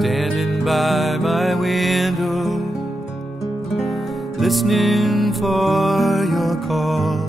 standing by my window, listening for your call.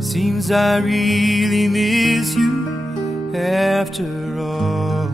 Seems I really miss you after all.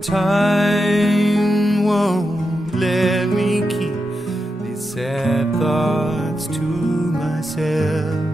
Time won't let me keep these sad thoughts to myself.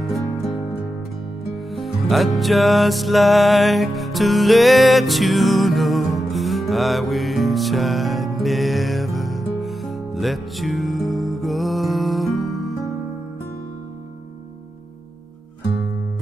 I'd just like to let you know I wish I'd never let you go.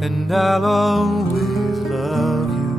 And I'll always love you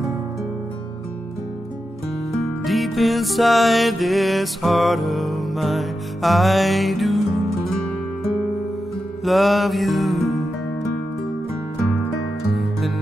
deep inside this heart of mine. I do love you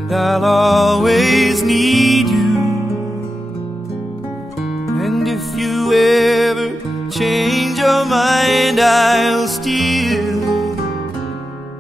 and I'll always need you. And if you ever change your mind, I'll still,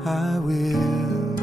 I will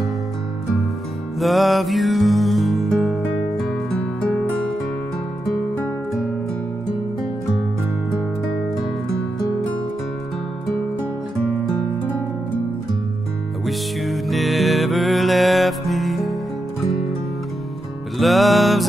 love you.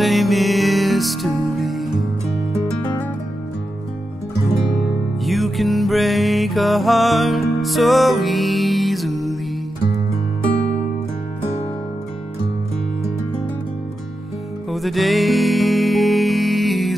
A mystery. You can break a heart so easily. Oh, the days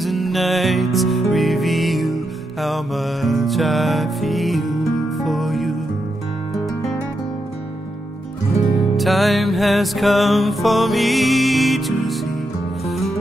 and nights reveal how much I feel for you. Time has come for me to see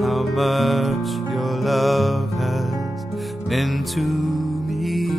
how much your love has meant to me.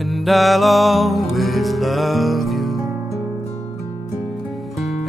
And I'll always love you.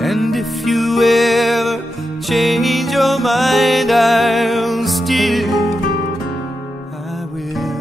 And if you ever change your mind, I'll still, I will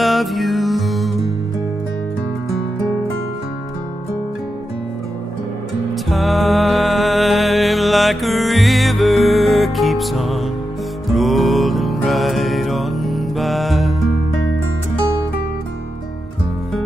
love you. Like a river keeps on rolling right on by.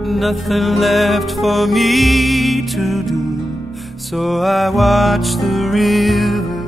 Nothing left for me to do, so I watch the river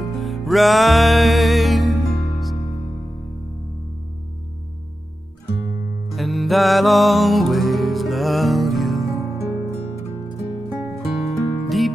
rise. And I'll always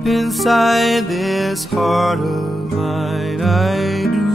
inside this heart of mine. I do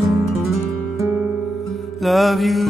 love you,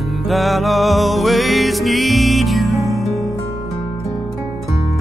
and I'll always need you.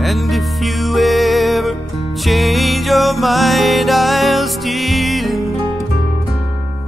And if you ever change your mind, I'll still,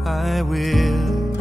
I will,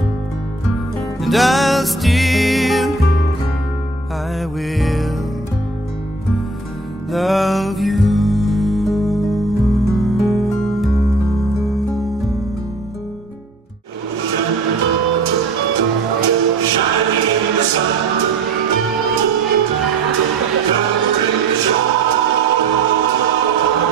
and I'll still, I will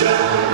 Shine.